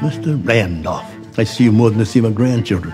Mr. Randolph, I see you more than I see my grandchildren.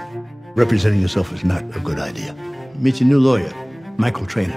Representing yourself is not a good idea. Meet your new lawyer, Michael Trainer.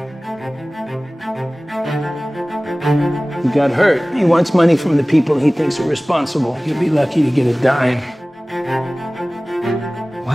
He got hurt. He wants money from the people he thinks are responsible. He'll be lucky to get a dime.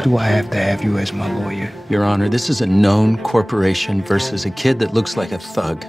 Why do I have to have you as my lawyer? Your Honor, this is a known corporation versus a kid that looks like a thug.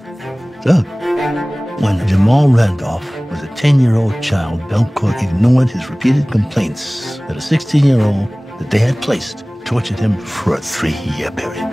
Thug? When Jamal Randolph was a 10 year old child, Belcourt ignored his repeated complaints that a 16 year old that they had placed tortured him for a three year period.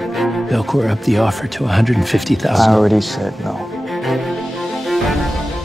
Belcourt upped the offer to 150000 I already said no.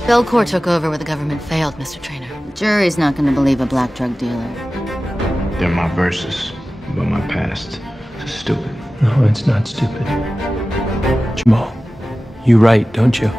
Belcourt took over where the government failed, Mr. Trainer. The jury's not going to believe a black drug dealer. They're my verses about my past. It's stupid. No, it's not stupid. Jamal, you write, don't you?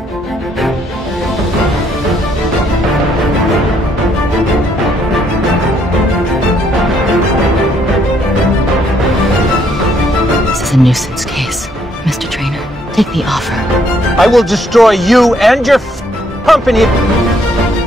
This is a nuisance case, Mr. Trainer. Take the offer. I will destroy you and your f- company.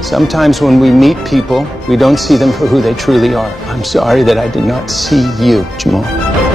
Sometimes when we meet people, we don't see them for who they truly are. I'm sorry that I did not see you, Jamal.